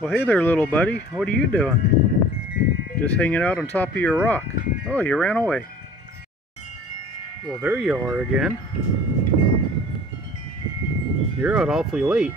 Well, hey there, little buddy. What are you doing? Just hanging out on top of your rock. Oh, you ran away. Well, there you are again. You're out awfully late.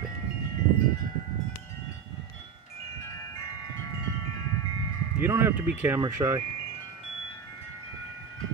You don't have to be camera shy.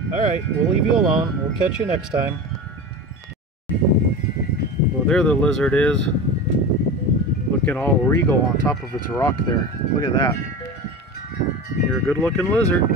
Alright, we'll leave you alone. We'll catch you next time. Well, there the lizard is. Looking all regal on top of its rock there. Look at that. You're a good looking lizard.